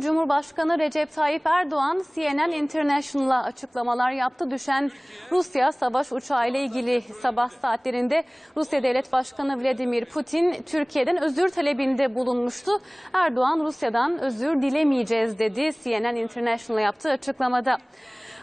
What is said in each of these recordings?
Cumhurbaşkanı Recep Tayyip Erdoğan CNN International'a açıklamalar yaptı. Düşen Rusya savaş uçağı ile ilgili sabah saatlerinde Rusya Devlet Başkanı Vladimir Putin Türkiye'den özür talebinde bulunmuştu. Erdoğan Rusya'dan özür dilemeyeceğiz dedi CNN International'a yaptığı açıklamada.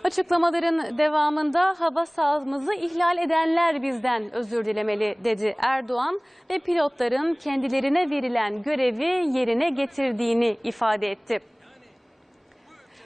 Açıklamaların devamında hava sahamızı ihlal edenler bizden özür dilemeli dedi Erdoğan ve pilotların kendilerine verilen görevi yerine getirdiğini ifade etti.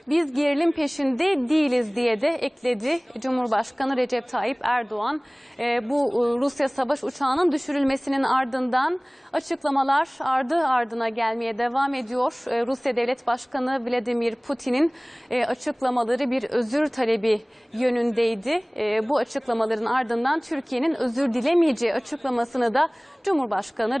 Biz gerilim peşinde değiliz diye de ekledi Cumhurbaşkanı Recep Tayyip Erdoğan. Ee, bu e, Rusya savaş uçağının düşürülmesinin ardından açıklamalar ardı ardına gelmeye devam ediyor. Ee, Rusya Devlet Başkanı Vladimir Putin'in e, açıklamaları bir özür talebi yönündeydi. Ee, bu açıklamaların ardından Türkiye'nin özür dilemeyeceği açıklamasını da Cumhurbaşkanı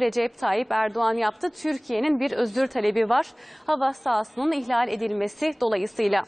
Recep Tayyip Erdoğan yaptı. Türkiye'nin bir özür talebi var. Hava sahasının ihlal edilmesi dolayısıyla.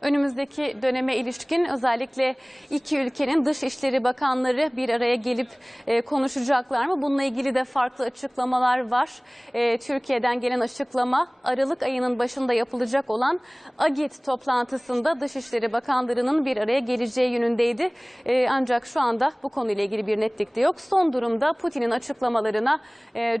Önümüzdeki döneme ilişkin özellikle iki ülkenin dışişleri bakanları bir araya gelip e, konuşacaklar mı? Bununla ilgili de farklı açıklamalar var. E, Türkiye'den gelen açıklama Aralık ayının başında yapılacak olan AGİT toplantısında dışişleri bakanlarının bir araya geleceği yönündeydi. E, ancak şu anda bu konuyla ilgili bir netlik de yok. Son durumda Putin'in açıklamalarına e,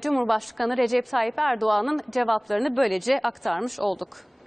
Cumhurbaşkanı Recep Tayyip Erdoğan'ın cevaplarını böylece aktarmış olduk.